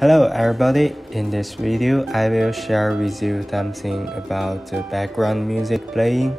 Hello everybody, in this video I will share with you something about the background music playing,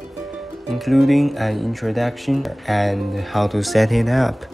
including an introduction and how to set it up.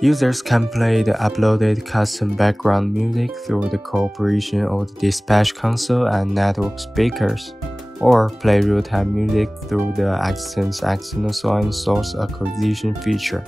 Users can play the uploaded custom background music through the cooperation of the dispatch console and network speakers or play real-time music through the Accents external sound source acquisition feature.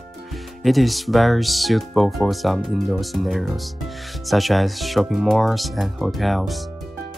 It is very suitable for some indoor scenarios, such as shopping malls and hotels.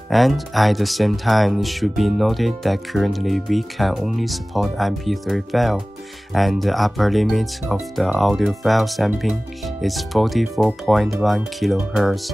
And at the same time, it should be noted that currently we can only support MP3 file, and the upper limit of the audio file sampling is 44.1 kHz.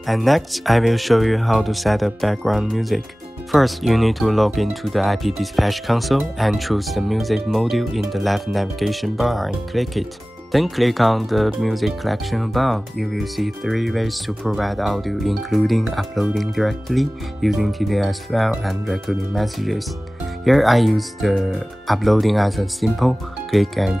And next, I will show you how to set up background music. First, you need to log into the IP Dispatch console and choose the music module in the left navigation bar and click it. Then click on the music collection above. You will see three ways to provide audio including uploading directly, using TTS file, and recording messages. Here I use the uploading as a simple, click and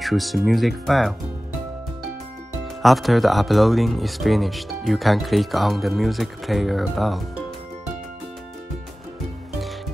choose the music file. After the uploading is finished, you can click on the music player above.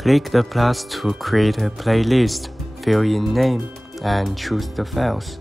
Click the plus to create a playlist, fill in name, and choose the files.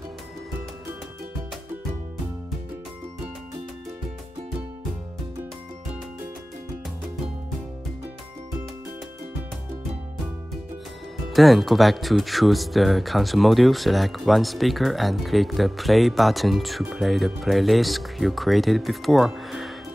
Then go back to choose the console module, select one speaker and click the play button to play the playlist you created before.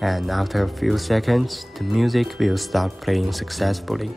And after a few seconds, the music will start playing successfully.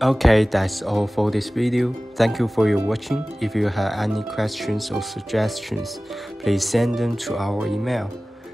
Okay, that's all for this video. Thank you for your watching. If you have any questions or suggestions, please send them to our email.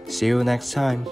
See you next time.